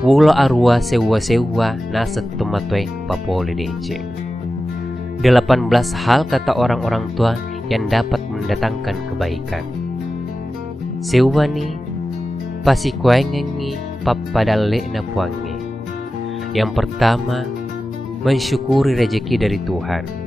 Sepuluh arwah sewa-sewa naset tomatoi papole dece. Delapan belas hal kata orang-orang tua yang dapat mendatangkan kebaikan. Sewa ni pasi kuengengi papadalle na puangi. Yang pertama, mensyukuri rejeki dari Tuhan.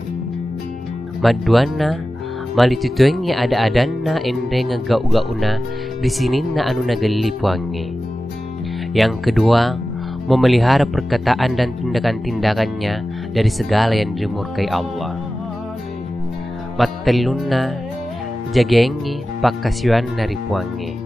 Maduana malitutuengi ada adanna ende ngagau-gauna di sini na anu nagelli puangi. Yang kedua, memelihara perkataan dan tindakan-tindakannya dari segala yang dimurkai Allah. Mattelunna jagengi pakasyuan dari puangi.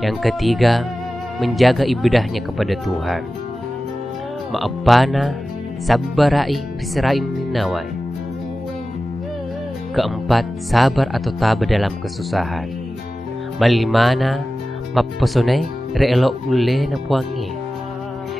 Yang ketiga, menjaga ibadahnya kepada Tuhan. Maapana sabbarai biseraim ninawai. Keempat, sabar atau tabah dalam kesusahan. Malimana mapesonai reelo ule na puangi.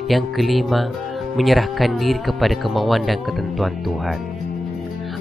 Yang kelima, menyerahkan diri kepada kemauan dan ketentuan Tuhan.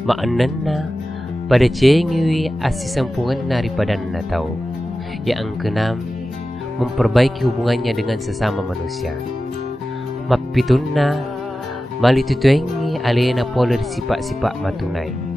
Ma'ananna pada cengiwi asi sampungan daripada na tahu. Yang keenam, memperbaiki hubungannya dengan sesama manusia. Mapitunna malitutuengi alena poler sifat-sifat matunai.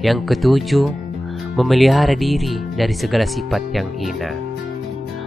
Yang ketujuh, memelihara diri dari segala sifat yang hina.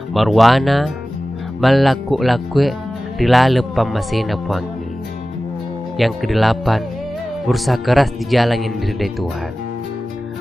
Marwana malaku-laku rilale pamasena puangi. Yang kedelapan, berusaha keras di jalan yang diridai Tuhan.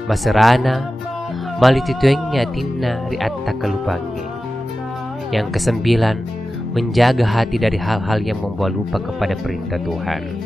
Maserana, malitituengnya tinna riatta kelupangi. Yang kesembilan, menjaga hati dari hal-hal yang membawa lupa kepada perintah Tuhan.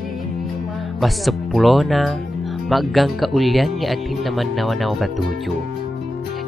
Mas sepulona, magang keuliannya atinna manawa-nawa batuju.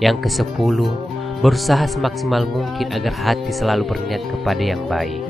Yang kesepuluh, berusaha semaksimal mungkin agar hati selalu berniat kepada yang baik.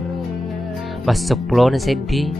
Mas sepulona sedih,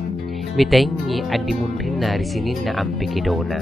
mitengi adi mundrina di sini na ampe kedona.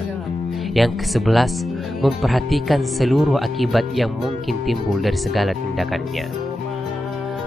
Yang kesebelas, memperhatikan seluruh akibat yang mungkin timbul dari segala tindakannya.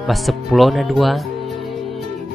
Mas sepulona dua,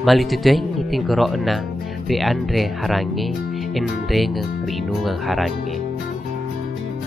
malitutuengi tingkerokna ri andre harange enrenge rinungang harange.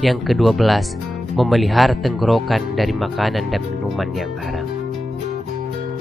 Yang kedua belas, memelihara tenggorokan dari makanan dan minuman yang haram.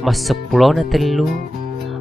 Mas sepulona telu,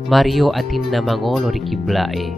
Mario atinna mangolo di kiblae.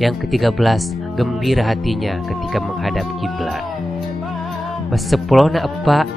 Yang ketiga belas, gembira hatinya ketika menghadap kiblat. Mas sepulona apa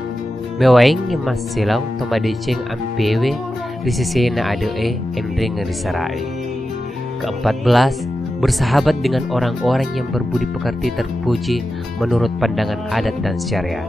mewaingi mas silau tomadeceng ampewe di sisena adoe endring risarae. Keempat belas, bersahabat dengan orang-orang yang berbudi pekerti terpuji menurut pandangan adat dan syariat.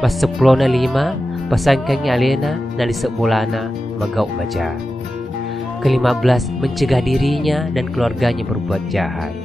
Pas sepulona lima, pasangkannya alena nali sebulana magau maja. Kelima belas, mencegah dirinya dan keluarganya berbuat jahat.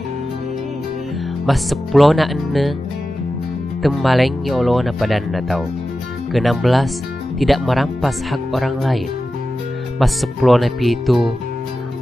Mas sepulona ene, temalengnya olona pada natau. Keenam belas, tidak merampas hak orang lain. Mas sepulona pitu,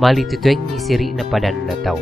mali tutuengi siri na pada natau.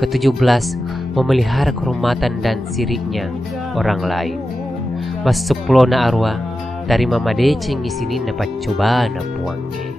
Ketujuh belas, memelihara kehormatan dan siriknya orang lain. Mas sepulona arwah, dari mama deceng isini na pacoba na puangnya.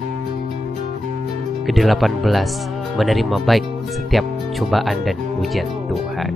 Kedelapan belas, menerima baik setiap cobaan dan ujian Tuhan.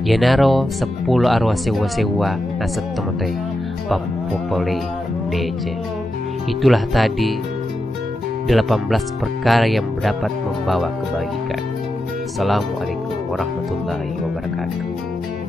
Yenaro sepuluh arwah sewa-sewa naset tomote papopole dece. Itulah tadi 18 perkara yang dapat membawa kebaikan. Assalamualaikum warahmatullahi wabarakatuh.